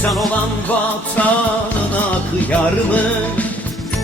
İnsan olan vatanına kıyar mı?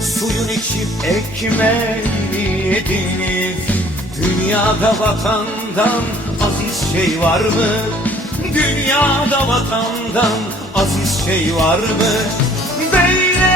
Suyun içip ekmeğini yediniz Dünyada vatandan aziz şey var mı? Dünyada vatandan aziz şey var mı? Beyler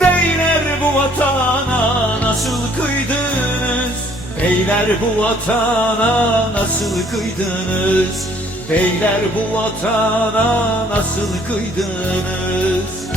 Beyler bu vatana nasıl kıydınız? Beyler bu vatana nasıl kıydınız? Beyler bu vatana nasıl kıydınız?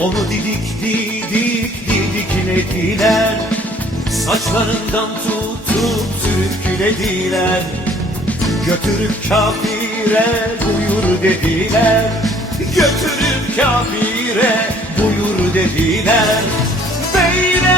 Onu didik didik didiklediler Saçlarından tutup sürüklediler Götürüp kafire buyur dediler Götürüp kafire buyur dediler Beyler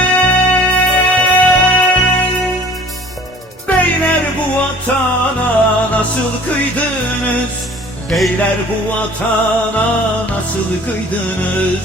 Beyler bu vatana nasıl kıydınız? Beyler bu vatana nasıl kıydınız?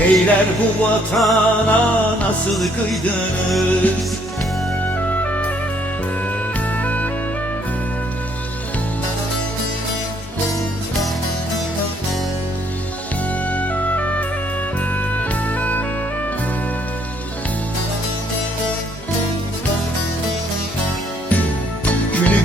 Beyler bu vatana nasıl kıydınız?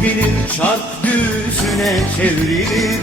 Günü gelir çark düzüne çevrilir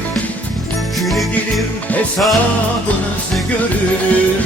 Günü gelir hesabınız görülür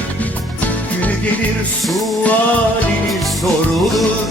Günü gelir sualiniz sorulur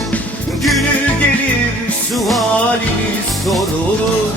Günü gelir sualiniz sorulur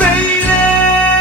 Beyler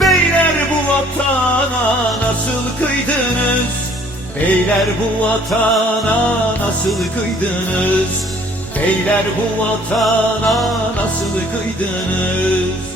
Beyler bu vatana nasıl kıydınız? Beyler bu vatana nasıl kıydınız? Beyler bu vatana nasıl kıydınız?